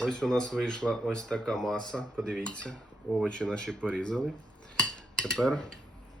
Ось у нас вийшла ось така маса. Подивіться, овочі наші порізали. Тепер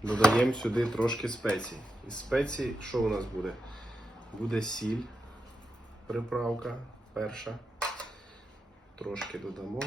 додаємо сюди трошки спецій. Із спецій що у нас буде? Буде сіль, приправка перша. Трошки додамо.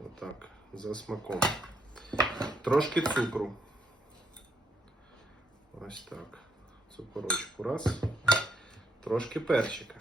Отак, за смаком. Трошки цукру. Ось так. Цукорочку раз. Трошки перчика.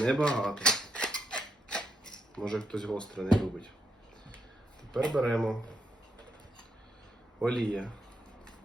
Небагато. Може хтось гостре не любить. Тепер беремо олія.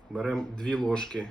Беремо дві ложки,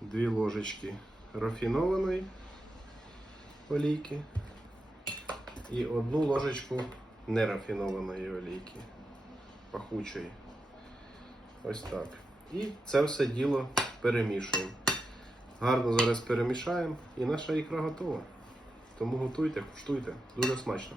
дві ложечки рафінованої олійки і одну ложечку нерафінованої олійки. Пахучої. Ось так. І це все діло перемішуємо. Гарно зараз перемішаємо і наша ікра готова. Тому готуйте, куштуйте. Дуже смачно.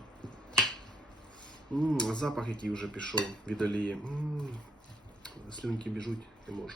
м запах, який вже пішов від олії. м слюнки біжуть, не можу.